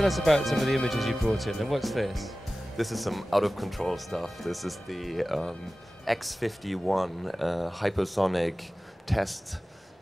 tell us about some of the images you brought in, and what's this? This is some out of control stuff. This is the um, X-51 uh, hypersonic test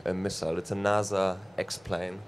uh, missile. It's a NASA X-plane.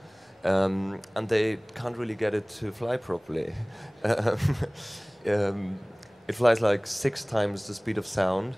Um, and they can't really get it to fly properly. um, it flies like six times the speed of sound,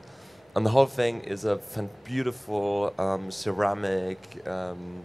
and the whole thing is a beautiful um, ceramic, um,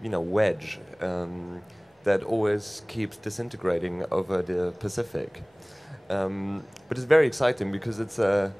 you know, wedge um, that always keeps disintegrating over the Pacific. Um, but it's very exciting because it's a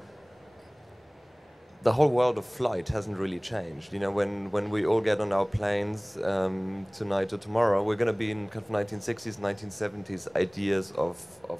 the whole world of flight hasn't really changed. You know, when, when we all get on our planes um, tonight or tomorrow, we're going to be in kind of 1960s, 1970s ideas of, of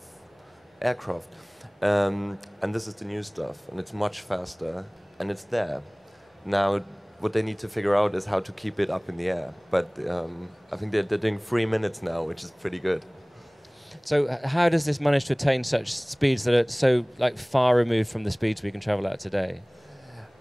aircraft. Um, and this is the new stuff, and it's much faster, and it's there. Now, what they need to figure out is how to keep it up in the air. But um, I think they're, they're doing three minutes now, which is pretty good. So how does this manage to attain such speeds that are so like far removed from the speeds we can travel at today?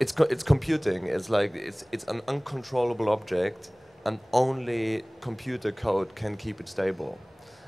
it's co it's computing. It's like it's it's an uncontrollable object, and only computer code can keep it stable.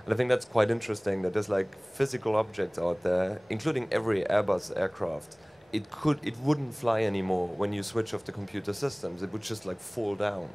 And I think that's quite interesting. That there's like physical objects out there, including every Airbus aircraft. It could it wouldn't fly anymore when you switch off the computer systems. It would just like fall down.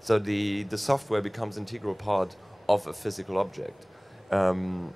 So the the software becomes integral part of a physical object. Um,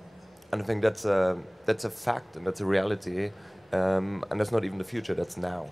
and I think that's a that's a fact and that's a reality. Um, and that's not even the future. That's now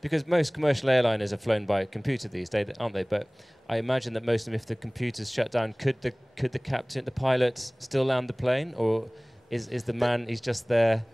because most commercial airliners are flown by computer these days, aren't they? But I imagine that most of them, if the computers shut down, could the could the captain, the pilot, still land the plane, or is is the man he's just there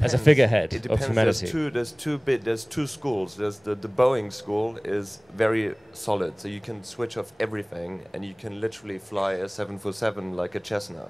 as a figurehead it depends. of humanity? There's two. There's two bit. There's two schools. There's the the Boeing school is very solid, so you can switch off everything and you can literally fly a 747 like a Cessna.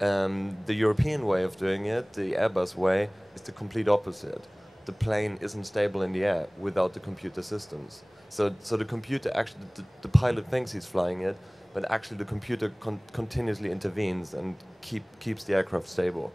Um, the European way of doing it, the Airbus way, is the complete opposite the plane isn't stable in the air without the computer systems. So, so the computer actually, the, the pilot thinks he's flying it, but actually the computer con continuously intervenes and keep, keeps the aircraft stable.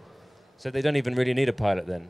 So they don't even really need a pilot then?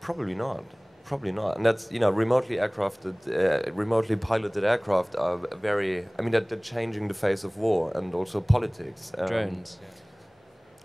Probably not. Probably not. And that's, you know, remotely aircrafted, uh, remotely piloted aircraft are very, I mean, they're, they're, changing the face of war and also politics. Um, Drones.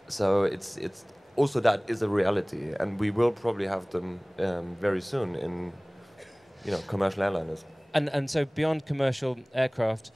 So it's, it's, also that is a reality, and we will probably have them um, very soon in, you know, commercial airliners. And and so beyond commercial aircraft,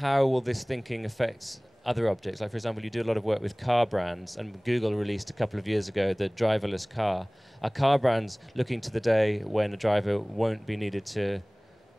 how will this thinking affect other objects? Like for example, you do a lot of work with car brands, and Google released a couple of years ago the driverless car. Are car brands looking to the day when a driver won't be needed to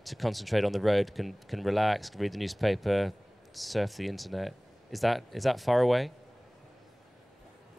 to concentrate on the road, can can relax, read the newspaper, surf the internet? Is that is that far away?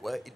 Well, it,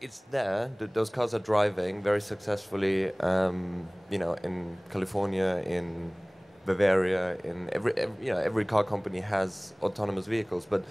it's there. Th those cars are driving very successfully. Um, you know, in California, in Bavaria, in every, every, you know every car company has autonomous vehicles. But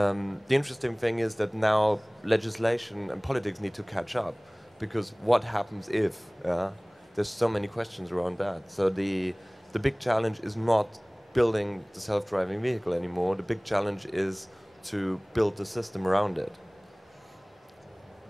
um, the interesting thing is that now legislation and politics need to catch up, because what happens if? Uh, there's so many questions around that. So the the big challenge is not building the self-driving vehicle anymore. The big challenge is to build the system around it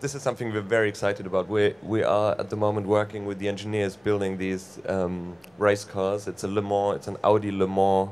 this is something we're very excited about. We we are at the moment working with the engineers building these um, race cars. It's a Le Mans. It's an Audi Le Mans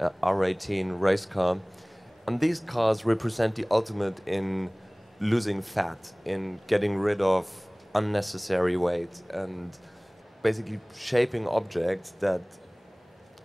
uh, R18 race car, and these cars represent the ultimate in losing fat, in getting rid of unnecessary weight, and basically shaping objects that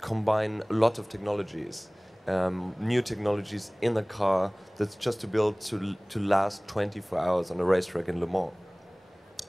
combine a lot of technologies um, new technologies in a car that's just to build to, to last 24 hours on a racetrack in Le Mans.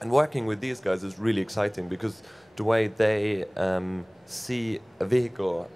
And working with these guys is really exciting because the way they um, see a vehicle,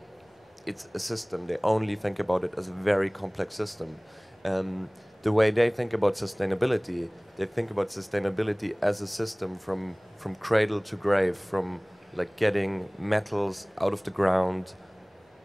it's a system. They only think about it as a very complex system. Um, the way they think about sustainability, they think about sustainability as a system from, from cradle to grave, from like getting metals out of the ground,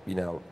you know,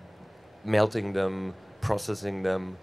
melting them, processing them,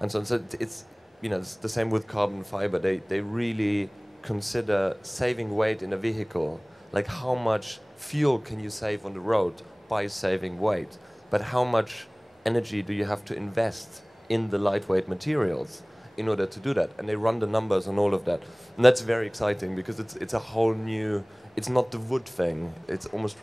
and so on. So it's you know it's the same with carbon fiber. They they really consider saving weight in a vehicle, like how much fuel can you save on the road by saving weight, but how much energy do you have to invest in the lightweight materials in order to do that? And they run the numbers on all of that, and that's very exciting because it's it's a whole new. It's not the wood thing. It's almost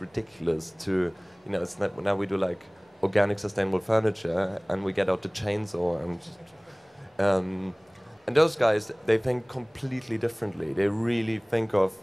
ridiculous to you know. It's not now we do like organic sustainable furniture and we get out the chainsaw and Um, and those guys, they think completely differently. They really think of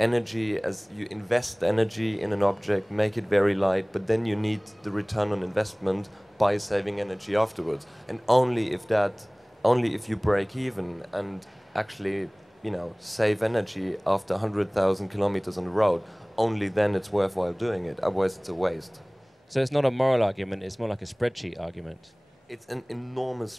energy as you invest energy in an object, make it very light, but then you need the return on investment by saving energy afterwards. And only if that, only if you break even and actually, you know, save energy after 100,000 kilometers on the road, only then it's worthwhile doing it. Otherwise, it's a waste. So it's not a moral argument, it's more like a spreadsheet argument. It's an enormous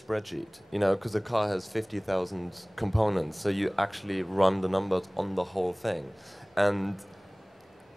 spreadsheet, you know, because a car has 50,000 components, so you actually run the numbers on the whole thing. And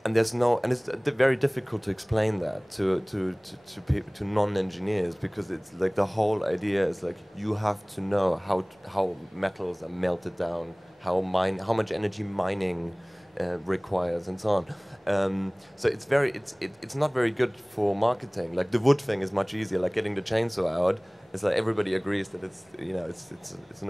and there's no and it's very difficult to explain that to to to to, to non-engineers because it's like the whole idea is like you have to know how how metals are melted down how mine how much energy mining uh, requires and so on um, so it's very it's it, it's not very good for marketing like the wood thing is much easier like getting the chainsaw out it's like everybody agrees that it's you know it's it's it's an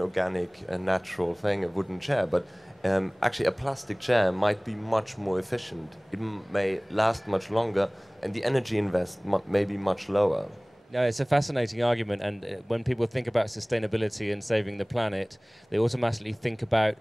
organic and natural thing a wooden chair but um, actually a plastic chair might be much more efficient. It may last much longer, and the energy invest may be much lower. No, it's a fascinating argument, and uh, when people think about sustainability and saving the planet, they automatically think about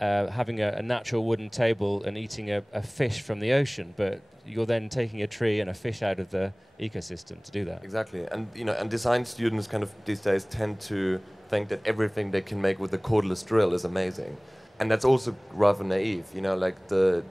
uh, having a, a, natural wooden table and eating a, a, fish from the ocean, but you're then taking a tree and a fish out of the ecosystem to do that. Exactly, and you know, and design students kind of these days tend to think that everything they can make with a cordless drill is amazing and that's also rather naive. You know, like the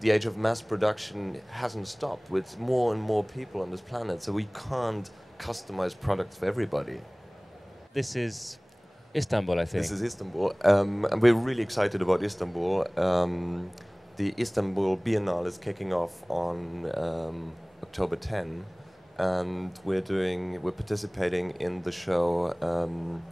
the age of mass production hasn't stopped with more and more people on this planet, so we can't customize products for everybody. This is Istanbul, I think. This is Istanbul, um, and we're really excited about Istanbul. Um, the Istanbul Biennale is kicking off on um, October 10, and we're doing we're participating in the show um,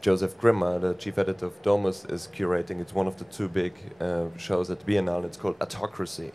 Joseph Grima, the chief editor of Domus, is curating. It's one of the two big uh, shows at Biennale. It's called Adhocracy.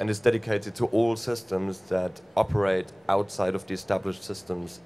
And it's dedicated to all systems that operate outside of the established systems.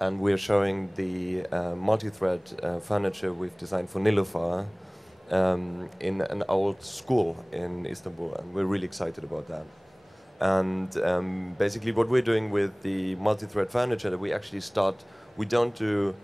And we're showing the uh, multi-thread uh, furniture we've designed for Nilufar um, in an old school in Istanbul. And we're really excited about that. And um, basically what we're doing with the multi-thread furniture, that we actually start, we don't do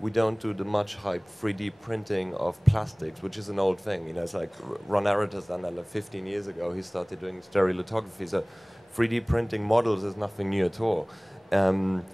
we don't do the much hype 3D printing of plastics, which is an old thing. You know, it's like Ron Arad has done that like 15 years ago. He started doing stereolithography. So 3D printing models is nothing new at all. Um,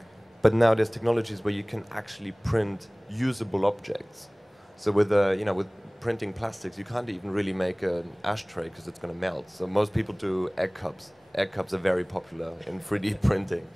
but now there's technologies where you can actually print usable objects. So with uh, you know with printing plastics, you can't even really make an ashtray because it's going to melt. So most people do egg cups. Egg cups are very popular in 3D printing.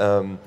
Um,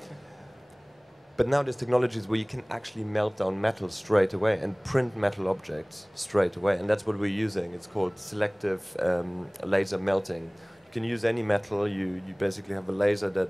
but now there's technologies where you can actually melt down metal straight away and print metal objects straight away. And that's what we're using. It's called selective um, laser melting. You can use any metal. You, you basically have a laser that,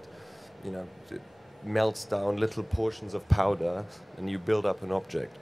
you know, melts down little portions of powder and you build up an object.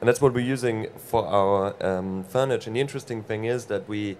And that's what we're using for our um, furniture. And the interesting thing is that we,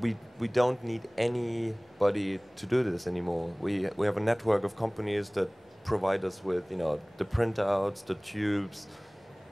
we, we don't need anybody to do this anymore. We, we have a network of companies that provide us with, you know, the printouts, the tubes,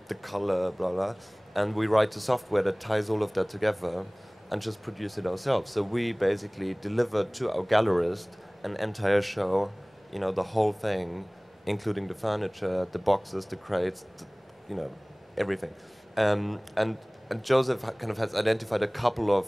the color, blah, blah. And we write the software that ties all of that together and just produce it ourselves. So we basically deliver to our gallerist an entire show, you know, the whole thing, including the furniture, the boxes, the crates, the, you know, everything. Um, and, and Joseph kind of has identified a couple of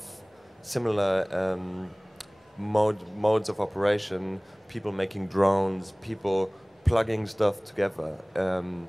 similar um, mode, modes of operation, people making drones, people plugging stuff together. Um,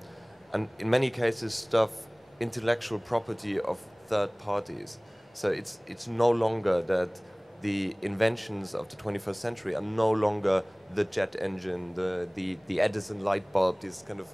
and in many cases, stuff intellectual property of third parties. So it's it's no longer that the inventions of the 21st century are no longer the jet engine, the the, the Edison light bulb, these kind of,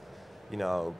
you know,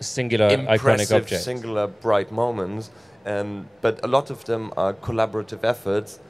singular iconic objects, singular bright moments. Um, but a lot of them are collaborative efforts.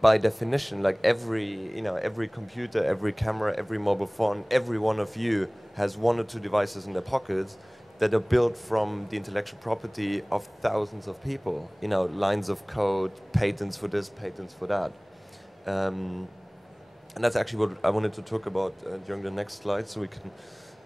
By definition, like every, you know, every computer, every camera, every mobile phone, every one of you has one or two devices in their pockets that are built from the intellectual property of thousands of people. You know, lines of code, patents for this, patents for that. Um, and that's actually what I wanted to talk about uh, during the next slide, so we can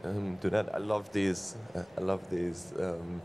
um, do that. I love these. Uh, I love these. Um,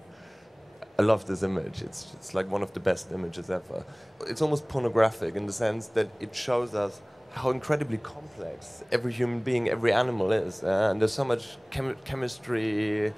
I love this image. It's, it's like one of the best images ever. It's almost pornographic in the sense that it shows us how incredibly complex every human being, every animal is, uh, and there's so much chem- chemistry,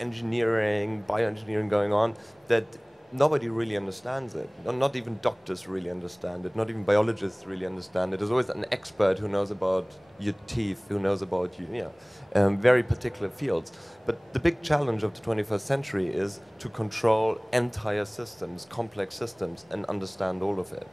engineering, bioengineering going on that nobody really understands it. Not even doctors really understand it. Not even biologists really understand it. There's always an expert who knows about your teeth, who knows about you, know, um, very particular fields. But the big challenge of the 21st century is to control entire systems, complex systems, and understand all of it.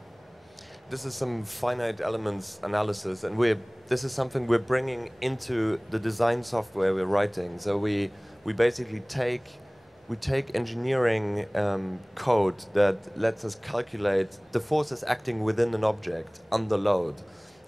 This is some finite elements analysis, and we're this is something we're bringing into the design software we're writing. So we we basically take we take engineering um, code that lets us calculate the forces acting within an object under load.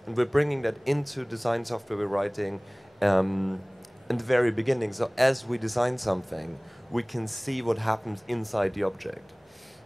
And we're bringing that into design software we're writing um, in the very beginning. So as we design something, we can see what happens inside the object.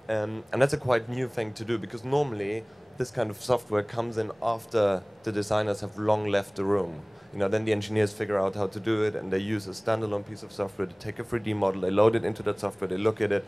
Um, and that's a quite new thing to do because normally this kind of software comes in after the designers have long left the room you know, then the engineers figure out how to do it, and they use a standalone piece of software to take a 3D model, they load it into that software, they look at it,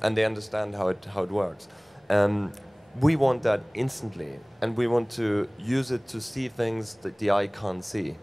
and they understand how it how it works. Um, we want that instantly, and we want to use it to see things that the eye can't see.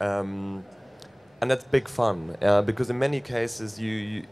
Um, and that's big fun uh, because in many cases you, you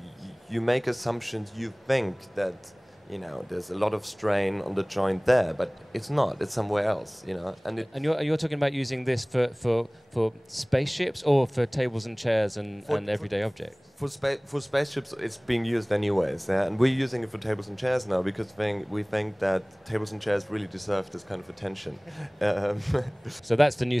you make assumptions. You think that you know, there's a lot of strain on the joint there, but it's not. It's somewhere else, you know. And, and you're, you're talking about using this for, for, for spaceships or for tables and chairs and, and everyday for objects? For, spa- for spaceships, it's being used anyways, yeah? and we're using it for tables and chairs now because we think that tables and chairs really deserve this kind of attention. um. so that's the new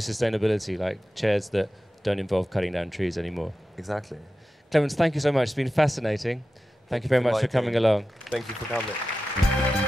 sustainability, like chairs that don't involve cutting down trees anymore. Exactly. Clemens, thank you so much. It's been fascinating. Thank, you very much for coming along. Thank you for coming.